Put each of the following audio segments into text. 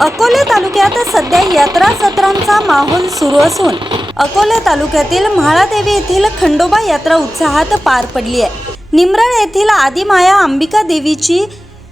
अकोले तालुक्यात सध्या यात्रा जत्रांचा माहोल सुरू असून अकोले तालुक्यातील म्हाळादेवी येथील खंडोबा यात्रा उत्साहात पार पडली आहे. निमराळ येथील आदिमाया अंबिका देवीची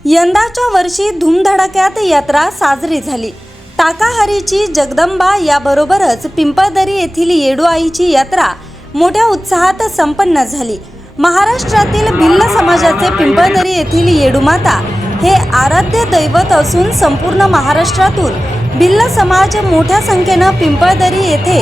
यंदाच्या वर्षी धूमधडाक्यात यात्रा साजरी झाली. ताकाहारीची जगदंबा याबरोबरच पिंपळदरी येथील येडूआईची यात्रा मोठ्या उत्साहात संपन्न झाली. महाराष्ट्रातील भिल्ल समाजाचे पिंपळदरी येथील येडूमाता हे आराध्य दैवत असून संपूर्ण महाराष्ट्रातून भिल्ल समाज मोठ्या संख्येनं पिंपळदरी येथे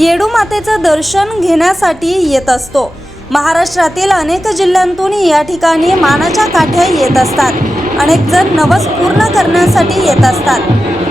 येडूमातेचं दर्शन घेण्यासाठी येत असतो. महाराष्ट्रातील अनेक जिल्ह्यांतून या ठिकाणी मानाच्या काठ्या येत असतात. अनेक जण नवस पूर्ण करण्यासाठी येत असतात.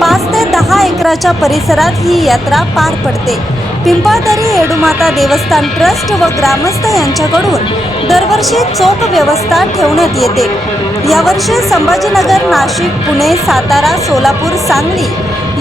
पाच ते दहा एकराच्या परिसरात ही यात्रा पार पडते. पिंपळदरी येडूमाता देवस्थान ट्रस्ट व ग्रामस्थ यांच्याकडून दरवर्षी चोख व्यवस्था ठेवण्यात येते. यावर्षी संभाजीनगर नाशिक पुणे सातारा सोलापूर सांगली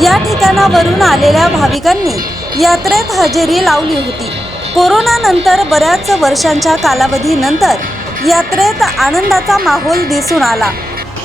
या ठिकाणावरून आलेल्या भाविकांनी यात्रेत हजेरी लावली होती. कोरोनानंतर बऱ्याच वर्षांच्या कालावधीनंतर यात्रेत आनंदाचा माहोल दिसून आला.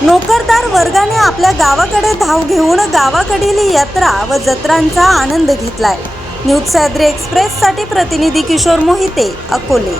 नोकरदार वर्गाने आपल्या गावाकडे धाव घेऊन गावाकडील यात्रा व जत्रांचा आनंद घेतलाय. न्यूज सह्याद्री एक्सप्रेससाठी प्रतिनिधी किशोर मोहिते अकोले.